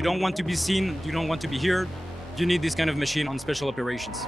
don't want to be seen, you don't want to be heard, you need this kind of machine on special operations.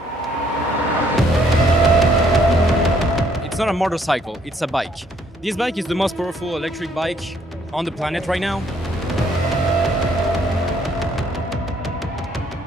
It's not a motorcycle, it's a bike. This bike is the most powerful electric bike on the planet right now.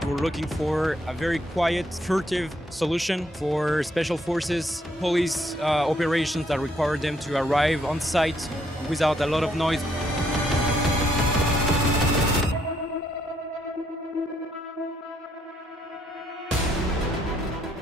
We're looking for a very quiet, furtive solution for special forces, police uh, operations that require them to arrive on site without a lot of noise.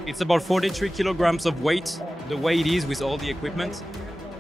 It's about 43 kilograms of weight, the way it is with all the equipment.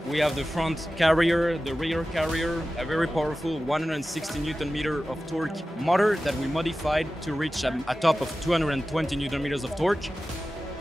We have the front carrier, the rear carrier, a very powerful 160 newton meter of torque motor that we modified to reach a, a top of 220 newton meters of torque.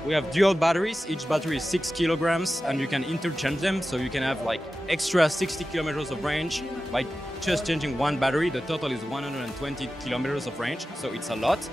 We have dual batteries. Each battery is six kilograms, and you can interchange them. So you can have like extra 60 kilometers of range by just changing one battery. The total is 120 kilometers of range, so it's a lot,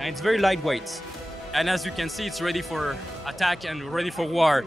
and it's very lightweight. And as you can see, it's ready for attack and ready for war.